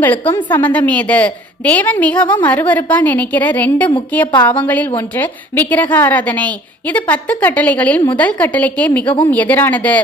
பாவங்களுக்கும் சம்பந்தம் ஏது? தேவன் மிகவும் அருவருப்பா நினைக்கிற ரெண்டு முக்கிய பாவங்களில் ஒன்று விக்கிரக ஆராதனை இது பத்து கட்டளைகளில் முதல் கட்டளைக்கே மிகவும் எதிரானது.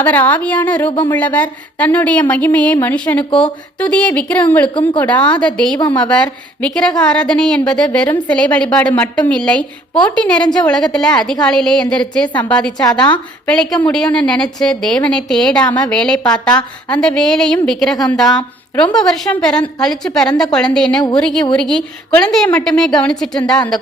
அவர் ஆவியான ரூபமுள்ளவர். தன்னுடைய மகிமையை மனுஷனுக்கோ துதிய விக்கிரகங்களுக்கும் கொடாத தெய்வம் அவர். விக்கிரக ஆராதனை என்பது வெறும் சிலை வழிபாடு மட்டும் இல்லை போட்டி நிறைஞ்ச உலகத்துல அதிகாலையிலே எந்திரிச்சு சம்பாதிச்சாதான் பிழைக்க முடியும்னு நினைச்சு தேவனை தேடாம வேலை பார்த்தா அந்த வேலையும் விக்கிரகம்தான். ரொம்ப வருஷம் பிறந் கழிச்சு பிறந்த குழந்தைன்னு உருகி உருகி குழந்தைய மட்டுமே கவனிச்சிட்டு இருந்தா அந்த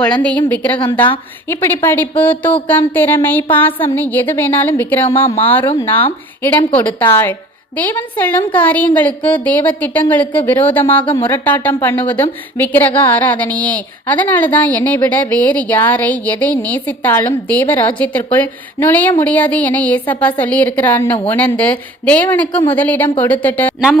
குழந்தையும் விக்கிரகம்தான். இப்படி படிப்பு தூக்கம் திறமை பாசம்னு எது வேணாலும் விக்கிரகமா மாறும் நான் எல்லாம் இடம் கொடுத்தாள். தேவன் செல்லும் காரியங்களுக்கு தேவ திட்டங்களுக்கு விரோதமாக முரட்டாட்டம் பண்ணுவதும் விக்கிரக ஆராதனையே. அதனால தான் என்னை விட வேறு யாரை எதை நேசித்தாலும் தேவ ராஜ்யத்திற்குள் நுழைய முடியாது என ஏசப்பா சொல்லியிருக்கிறான்னு உணர்ந்து தேவனுக்கு முதலிடம் கொடுத்துட்டு நம்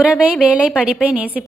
உறவை வேலை படிப்பை நேசி